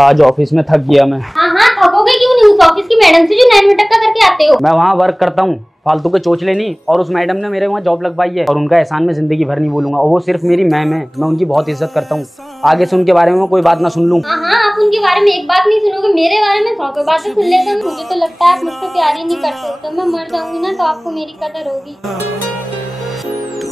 आज ऑफ़िस में थक गया मैं। हाँ हाँ थकोगे क्यों नहीं? उस ऑफ़िस की मैडम से जो नैन मटक्का करके आते हो। मैं वहाँ वर्क करता हूँ फालतू के चोचले नहीं। और उस मैडम ने मेरे वहाँ जॉब लगवाई है। और उनका एहसान में ज़िंदगी भर नहीं बोलूँगा। और वो सिर्फ़ मेरी मैम है मैं उनकी बहुत इज़्ज़त करता हूँ। आगे से उनके बारे में कोई बात ना सुन लूँ। हाँ हाँ आप उनके बारे में एक बात नहीं सुनोगे मेरे बारे में सौ बातें सुन लेते मुझे तो लगता है आप मुझसे प्यार ही नहीं करते तो मैं मर जाऊँगी ना तो आपको मेरी कदर होगी।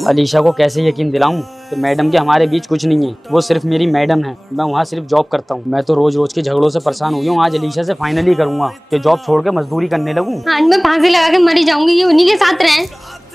अलीशा को कैसे यकीन दिलाऊं? कि मैडम के हमारे बीच कुछ नहीं है। वो सिर्फ़ मेरी मैडम है। मैं वहाँ सिर्फ़ जॉब करता हूँ। मैं तो रोज रोज के झगड़ों से परेशान हुई हूँ। आज अलीशा से फाइनली करूँगा। कि जॉब छोड़ के मजदूरी करने लगूँ? आज मैं फांसी लगा के मरी जाऊँगी। ये उन्हीं के साथ रहे।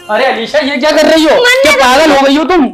अरे अलीशा ये क्या कर रही हो? क्या पागल हो गई हो तुम?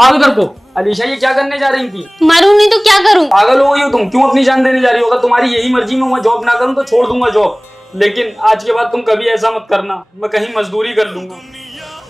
आओ इधर को। अलीशा ये क्या करने जा रही थी? मरूं नहीं तो क्या करूँ? पागल हो गई हो तुम? क्यों अपनी जान देने जा रही होगा तुम्हारी यही मर्ज़ी में मैं जॉब ना करूँ तो छोड़ दूँगा जॉब। लेकिन आज के बाद तुम कभी ऐसा मत करना। मैं कहीं मजदूरी कर लूँगा।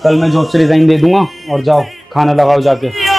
कल मैं जॉब से रिजाइन दे दूँगा और जाओ खाना लगाओ जाके।